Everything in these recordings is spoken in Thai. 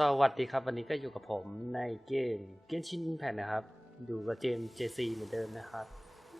สวัสดีครับ วันนี้ก็อยู่กับผมในเกมเกมชินแผ่นนะครับ อยู่กับเจมเจซีเหมือนเดิมนะครับ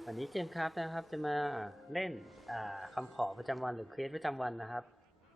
วันนี้เจมครับนะครับ จะมาเล่นอ่าคำขอประจำวันหรือเควสประจำวันนะครับ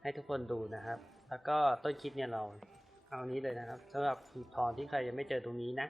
ให้ทุกคนดูนะครับ แล้วก็ต้นคลิปเนี่ยเราเอานี้เลยนะครับสำหรับหีบทองที่ใครยังไม่เจอตรงนี้นะ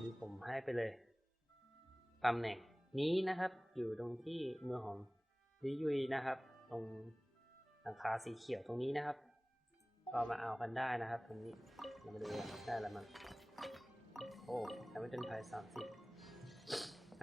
นี่ผมให้ไปเลยตำแหน่งนี้นะครับ อยู่ตรงที่เมืองของลิยุยนะครับ ตรงหลังคาสีเขียวตรงนี้นะครับ ก็มาเอากันได้นะครับตรงนี้เรามาดูได้แล้วมันโอ้แต่ไม่เป็นไพสามสิบ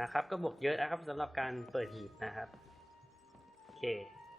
นะครับ ก็บวกเยอะนะครับสำหรับการเปิดหีบนะครับโอเค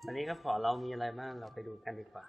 วันนี้ก็ขอเรามีอะไรบ้างเราไปดูกันดีกว่า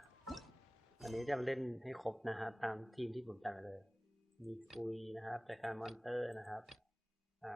วันนี้จะมาเล่นให้ครบนะครับตามทีมที่ผมจัดเลย มีคุยนะครับจัดการมอนเตอร์นะครับอ่า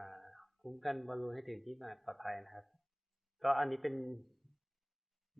คุ้มกันบอลลูนให้ถึงที่หมายปลอดภัยนะครับ ก็อันนี้เป็น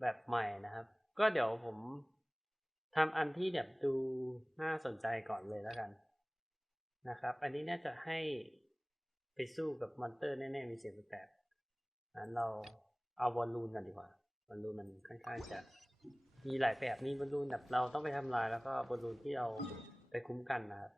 แบบใหม่นะครับ ก็เดี๋ยวผม ทำอันที่แบบดูน่าสนใจก่อนเลยแล้วกัน นะครับ อันนี้น่าจะให้ไปสู้กับมอนเตอร์แน่ๆ มีเสียงแปลกๆงั้นเราเอาบอลลูนกันดีกว่าบอลลูนมันค่อนข้างจะมีหลายแบบมีบอลลูนแบบเราต้องไปทำลายแล้วก็บอลลูนที่เราไปคุ้มกันนะครับ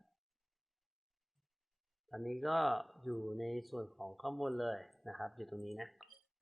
ตอนนี้ก็อยู่ในส่วนของข้อมูลเลยนะครับ อยู่ตรงนี้นะ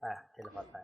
อะเทเลพอร์ตไป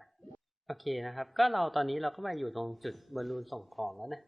โอเคนะครับ ก็เราตอนนี้เราก็มาอยู่ตรงจุดบอลลูนส่งของแล้วนะ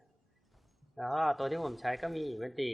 แล้วตัวที่ผมใช้ก็มีเวนติ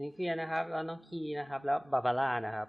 นิเคียนะครับ แล้วน้องคีนะครับ แล้วบาบาร่านะครับ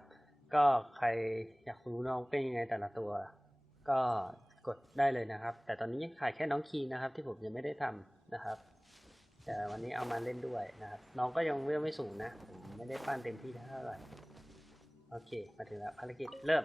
ก็ใครอยากรู้น้องเป็นยังไงแต่ละตัว ก็กดได้เลยนะครับ แต่ตอนนี้ยังขายแค่น้องคีนะครับ ที่ผมยังไม่ได้ทำนะครับ แต่วันนี้เอามาเล่นด้วยนะครับ น้องก็ยังเวลไม่สูงนะผมไม่ได้ปั้นเต็มที่เท่าไหร่โอเค มาถึงแล้วภารกิจเริ่ม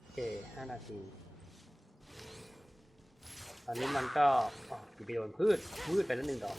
โอเคห้านาทีตอนนี้มันก็อ๋อไปโดนพืชพืชไปแล้วหนึ่งดอก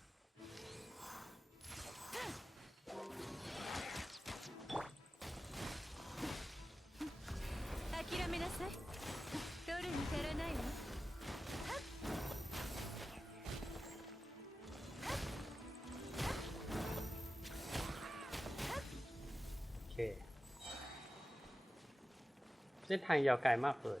เส้นทางยาวไกลมากเปิด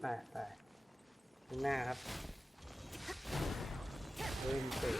ไปไปหน้าครับเริ่มเปิ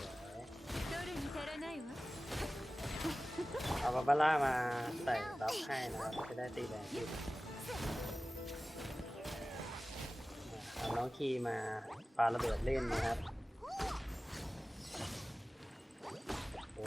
เอาบาบาร่ามาใส่ล็อกให้นะครับจะได้ตีแรงเอาน้องคีมาปาระเบิดเล่นนะครับโอ้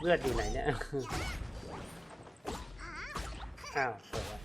เลือดอยู่ไหนเนี่ย้าวสวย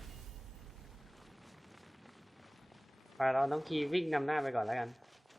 ไปเราต้องคีวิ่งนำหน้าไปก่อนแล้วกัน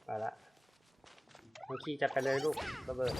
ไปละน้องคีจัดไปเลยลูกระเบิด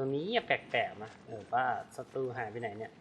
ตัวนี้อย่าแปลกๆนะเออว่าศัตรูหายไปไหนเนี่ย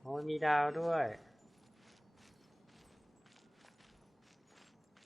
โอ้มีดาวด้วย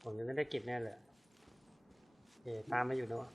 ผมยังไม่ได้เก็บแน่เลยเอ๋ตามมาอยู่เนาะ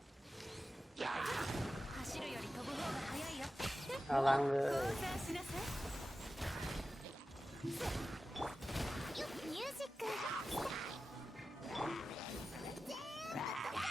เอาลังเลย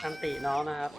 ทันติน้องนะครับ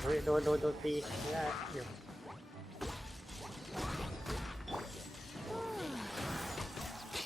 เฮ้ยโดนโดนโดนตีไม่ได้เดี๋ยว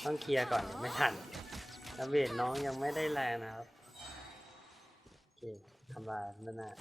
ต้องเคลียร์ก่อนไม่ทัน แล้วเวทน้องยังไม่ได้แรงนะครับ โอเคทำลายนั่นน่ะ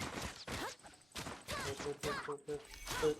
ปึ๊บปึ๊บปึ๊บปึ๊บปึ๊บปึ๊บ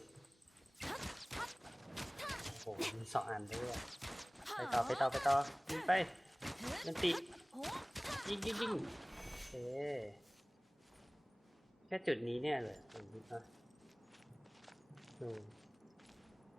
โอ้โหมีสองอันด้วยไปต่อไปต่อไปต่อยิงไปยันติยิงยิงยิงโอเคแค่จุดนี้เนี่ยเลยผมคิดว่าดู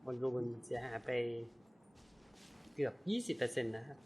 บนรูมันเสียหายไป เกือบยี่สิบเปอร์เซ็นต์นะครับ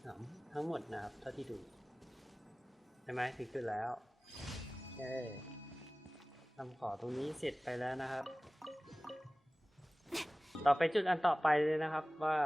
ทั้งหมดนะครับเท่าที่ดูใช่ไหมถึงจุดแล้วโอเคทำขอตรงนี้เสร็จไปแล้วนะครับ ต่อไปจุดอันต่อไปเลยนะครับว่า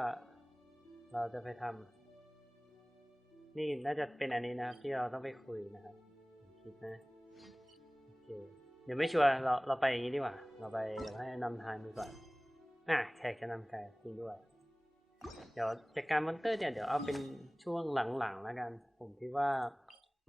เราจะไปทำนี่น่าจะเป็นอันนี้นะครับ ที่เราต้องไปคุยนะครับคิดนะโอเคเดี๋ยวไม่ชัวร์เราเราไปอย่างนี้ดีกว่า เราไปเดี๋ยวให้นำทางดูก่อนอะแขกจะนำไก่จริงด้วย เดี๋ยวจากการมอนเตอร์เนี่ยเดี๋ยวเอาเป็นช่วงหลังๆแล้วกัน ผมคิดว่า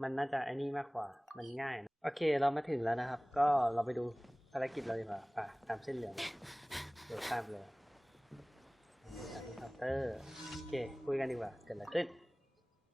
มันน่าจะไอ้นี่มากกว่า มันง่ายนะโอเคเรามาถึงแล้วนะครับ ก็เราไปดูภารกิจเราดีกว่าป่ะตามเส้นเหลืองเดี๋ยวข้ามเลยสามเคาน์เตอร์โอเคคุยกันดีกว่าเกิดอะไรขึ้น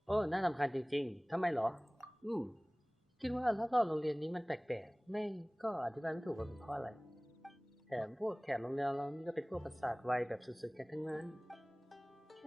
โอ้น่าสำคัญจริง ๆทำไมเหรอ อืมคิดว่ารอบๆโรงเรียนนี้มันแปลกๆ ไม่ก็อธิบายไม่ถูกว่าเป็นเพราะอะไร แถมพวกแขกโรงเรียนเรานี่ก็เป็นพวกประสาทไวแบบสุดๆกันทั้งนั้น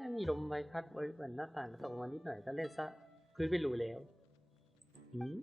ค่มีลมใบพัดไว้บนหน้าต่างกระตกลงมานิดหน่อยก็เล่นซะพื้นไปรูแล้วหืม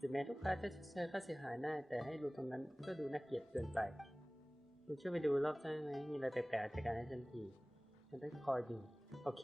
ถึงแม้ทุกครั้งจะเชิญค่าเสียหายได้แต่ให้รูตรงนั้นก็ดูน่าเกลียดเกินไปคุณช่วยไปดูรอบได้ไหมมีอะไรแปลกๆจากการให้ฉันทีฉันได้คอยดูโอเค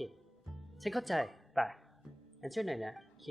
ฉันเข้าใจไป่ะงั้นช่วยหน่อยนะโอเค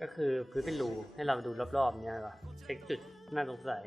ก็คือพื้นเป็นรูให้เราดูรอบๆเนี่ยหรอเช็คจุดน่าสงสัย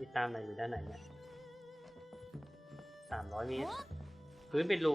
ติดตามหน่อยอยู่ด้านไหนเนี่ยสามร้อยเมตร พื้นเป็นรู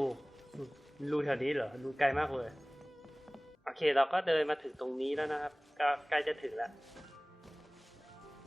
รูแถวนี้เหรอรูไกลมากเลย โอเคเราก็เดินมาถึงตรงนี้แล้วนะครับ ก็ใกล้จะถึงแล้ว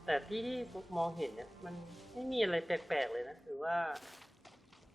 แต่ที่ที่มองเห็นเนี่ยมันไม่มีอะไรแปลกๆเลยนะหรือว่า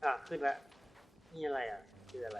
อะขึ้นแล้วมีอะไรอะ คืออะไร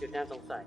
จุดน่าสงสัย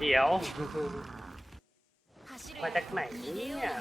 เดี๋ยวมาจากไหนเนี่ย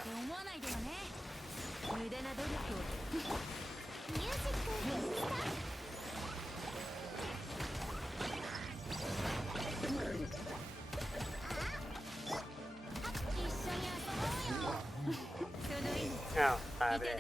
อ้าวยไปเลย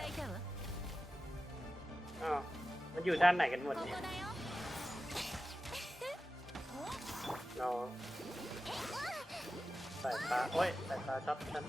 อ้าวมันอยู่ด้านไหนกันหมดเนี่ยเราสายฟ้าโอ้ยสายฟ้าชอบฉัน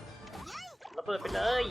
ระเบิดไปเลย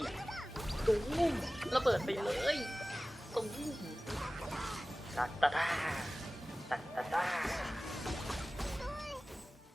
ตุ้มระเบิดไปเลย ตุ้มตัดตาตาตัดตาตา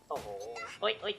โอ้โหโอ้ยโอ้ย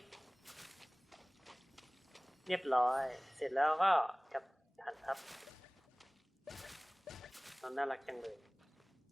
เรียบร้อย เสร็จแล้วก็กลับฐานทัพน้องน่ารักจังเลย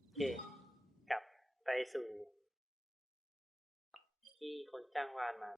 โอเค กลับไปสู่ ที่คนจ้างวานมา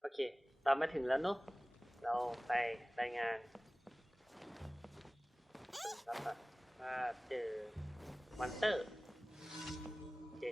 โอเค เรามาถึงแล้วเนอะเราไปรายงานรับบัต ว่าเจอมอนเตอร์โอเค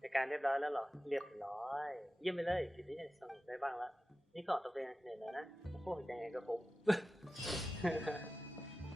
ในการเรียบร้อยแล้วหรอ เรียบร้อย เยี่ยมไปเลยสิ่งที่จะส่งได้บ้างละนี่ก่อนตัวเป็นเหนื่อยหน่อยนะโอ้โหยังไงกับผม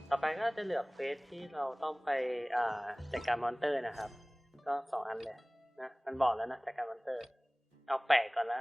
ต่อไปก็จะเหลือเฟสที่เราต้องไปอ่าจัดการมอนเตอร์นะครับ ก็สองอันเลยนะมันบอกแล้วนะจัดการมอนเตอร์ เอาแปะก่อนแล้ว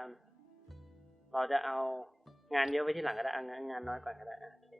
เราจะเอางานเยอะไว้ที่หลังก็ได้เอางานงานน้อยก่อนก็ได้โอเค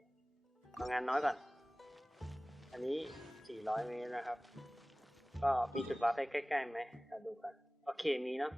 เอางานน้อยก่อน อันนี้ 400 เมตรนะครับ ก็มีจุดวัดไปใกล้ๆไหมเราดูกัน โอเค มีเนาะ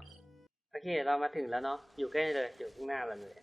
โอเค เรามาถึงแล้วเนาะ อยู่ใกล้เลย อยู่ข้างหน้าเราเลย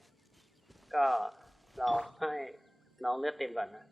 ก็รอให้น้องเลือดเต็มก่อนนะ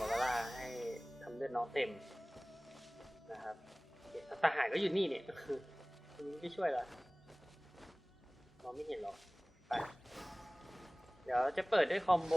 บอกว่าให้ทำเลือดน้องเต็มนะครับทหารก็อยู่นี่เนี่ยไม่ช่วยเหรอมองไม่เห็นหรอกไป เดี๋ยวจะเปิดด้วยคอมโบ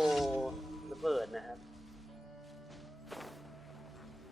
ระเบิดนะครับ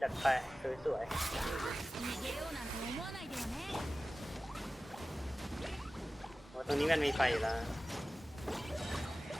จัดไปสวยๆโอ้ตรงนี้มันมีไฟแล้ว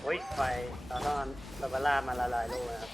โอ้ยไฟตอนนั้นบาบาร่ามาละลายโลกนะครับ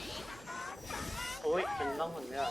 โอ้ยเป็นต้องผลเนื้อ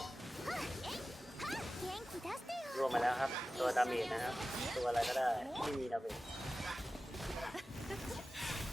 รวมมาแล้วครับ ตัวดาเมจนะครับ ตัวอะไรก็ได้ ไม่มีดาเมจ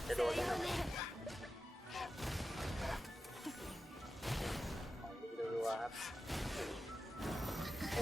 จะโดนแน่นอน เ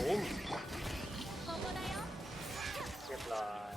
รียบร้อย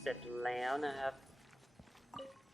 เสร็จแล้วนะครับ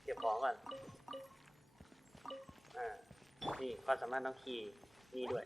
เก็บของก่อนอ่านี่ความสามารถต้องขี่นี่ด้วย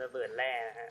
ระเบิดแร่นะฮะ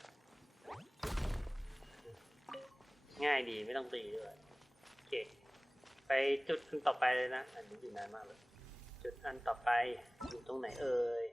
ง่ายดีไม่ต้องตีด้วยโอเค ไปจุดอันต่อไปเลยนะ อันนี้อยู่นานมากเลย จุดอันต่อไปอยู่ตรงไหนเอ่ย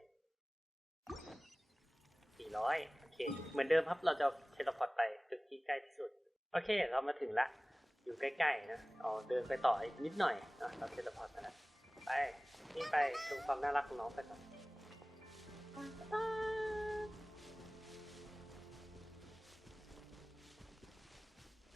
400โอเค เหมือนเดิมครับเราจะเทเลพอร์ตไปจุดที่ใกล้ที่สุด โอเค เรามาถึงละ อยู่ใกล้ๆนะเอาเดินไปต่ออีกนิดหน่อยอะเราเทเลพอร์ตไปแล้วไปนี่ไปชมความน่ารักของน้องไปก่อน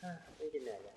อะไม่จะเหนื่อยเลย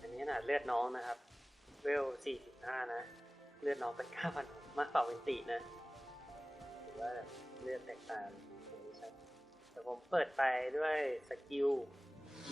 อันนี้ขนาดเลือดน้องนะครับ เวล 45 นะ เลือดน้องเป็น 9,000 มากกว่าเวนตินะถือว่าเลือดแตกต่างแต่ผมเปิดไปด้วยสกิล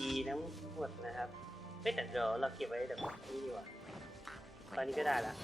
E ทั้งหมดนะครับ ไม่แต่เดี๋ยวเราเก็บไว้แต่นี่ดีกว่าตอนนี้ก็ได้ละ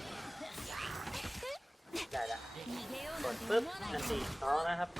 ได้ละกดปึ๊บอันสี่น้องนะครับ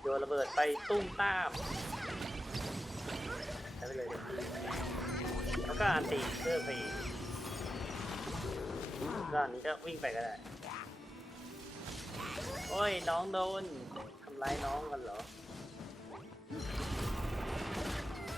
โยนระเบิดไปตุ้มตามใช้ไปเลยแล้วก็อันตีเพิ่มไปอีก รอบนี้ก็วิ่งไปก็ได้ โอ้ย น้องโดนทำร้ายน้องกันเหรอ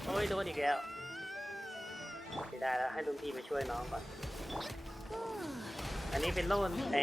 โอ้ย โดนอีกแล้วไม่ได้แล้วให้ลุงพี่ไปช่วยน้องก่อน อันนี้เป็นโล่นไอ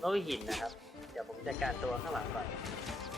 โล่หินนะครับ เดี๋ยวผมจัดการตัวข้างหลังก่อน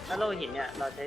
ถ้าโล่หินเนี่ยเราใช้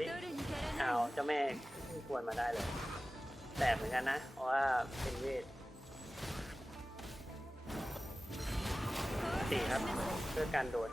เอาเจ้าแม่ควรมาได้เลย แต่เหมือนกันนะ เพราะว่าเป็นเวท สี่ครับ เพื่อการโดด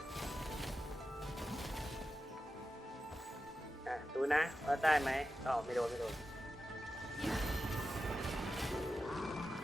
อะดูนะว่าได้ไหมก็ไม่โดนไม่โดน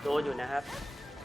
โดนอยู่นะครับ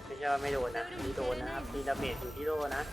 ไม่ใช่ว่าไม่โดนนะมีโดนนะครับมีดาเมจอยู่ที่โลนะ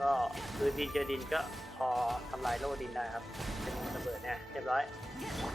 ก็คือดินเจอดินก็พอทำลายโลดินได้ครับ เป็นระเบิดเนี่ยเรียบร้อย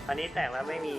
ตอนนี้แตกแล้วไม่มี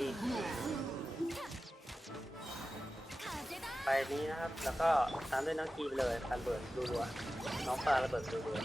ไปนี้นะครับ แล้วก็ตามด้วยน้องกีไปเลยปาระเบิดรัวๆน้องปลาระเบิดรัว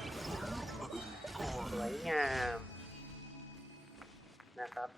ๆสวยงามนะครับ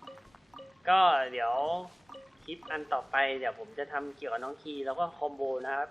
ก็เดี๋ยวคลิปอันต่อไปเดี๋ยวผมจะทำเกี่ยวกับน้องคีแล้วก็คอมโบนะครับ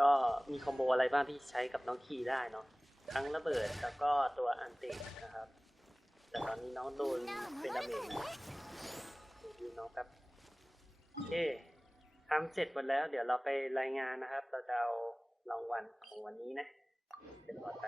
ก็มีคอมโบอะไรบ้างที่ใช้กับน้องคีได้เนาะทั้งระเบิดแล้วก็ตัวอันตินะครับ แต่ตอนนี้น้องโดนเป็นดาเมจดูน้องแป๊บโอเค ทำเสร็จหมดแล้ว เดี๋ยวเราไปรายงานนะครับ เราจะเอารางวัลของวันนี้นะเป็นหวเรไป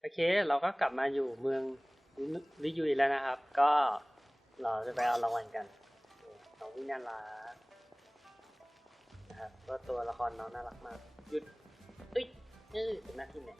โอเค เราก็กลับมาอยู่เมืองวิยุยแล้วนะครับ ก็เราจะไปเอารางวัลกันน้องวินาลานะครับก็ตัวละครน้องน่ารักมากหยุดเอ้ยเออป็นหน้าที่ไหน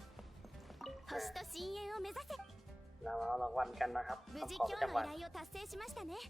เราเอารางวัลกันนะครับขอบคุณจังหวัดนี่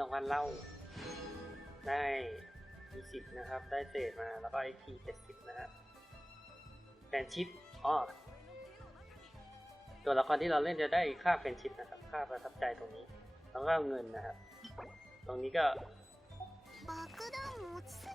รางวัลเล่า ได้ 20 นะครับ ได้เศษมาแล้วก็ไอ XP 70 นะครับแฟนชิพอ๋อตัวละครที่เราเล่นจะได้ค่าแฟนชิพนะครับ ค่าประทับใจตรงนี้ แล้วก็เงินนะครับ ตรงนี้ก็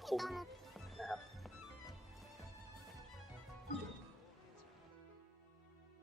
คุ้มนะครับ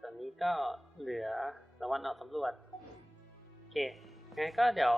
ตอนนี้ก็เหลือรางวัลออกสำรวจ โอเคงั้นก็เดี๋ยว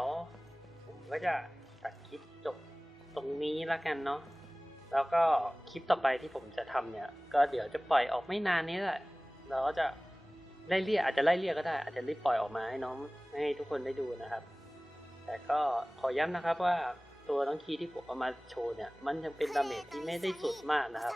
ผมก็จะตัดคลิป ตรงนี้แล้วกันเนาะแล้วก็คลิปต่อไปที่ผมจะทำเนี่ย ก็เดี๋ยวจะปล่อยออกไม่นานนี้แหละเราก็จะไล่เรียกอาจจะไล่เรียกก็ได้ อาจจะรีบปล่อยออกมาให้น้องให้ทุกคนได้ดูนะครับ แต่ก็ขอย้ำนะครับว่าตัวน้องคีที่ผมเอามาโชว์เนี่ย มันยังเป็นดาเมจที่ไม่ได้สุดมากนะครับ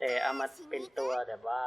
แต่เอามาเป็นตัวแบบว่า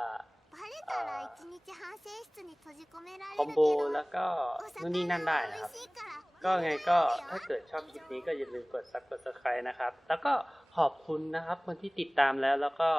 バレたら一日反省室に閉じ込められる คอมโบแล้วก็นู่นนี่นั่นได้นะครับ ก็ไงก็ถ้าเกิดชอบคลิปนี้ก็อย่าลืมกดซับกด subscribe นะครับ แล้วก็ขอบคุณนะครับ คนที่ติดตามแล้ว แล้วก็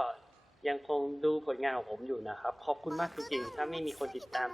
ยังคงดูผลงานของผมอยู่นะครับ ขอบคุณมากจริงๆ ถ้าไม่มีคนติดตาม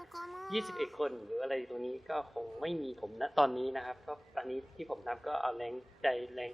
21 คนหรืออะไรตรงนี้ก็คงไม่มีผมณตอนนี้นะครับ ก็ตอนนี้ที่ผมทำก็เอาแรงใจแรง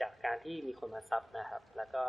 จากการที่มีคนมาซับนะครับ แล้วก็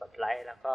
กดไลค์แล้วก็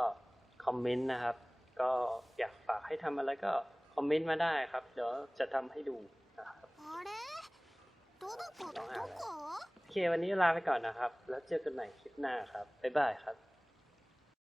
คอมเมนต์นะครับ ก็อยากฝากให้ทำอะไรก็คอมเมนต์มาได้ครับ เดี๋ยวจะทำให้ดูนะครับโอเควันนี้ลาไปก่อนนะครับ แล้วเจอกันใหม่คลิปหน้าครับ บ๊ายบายครับ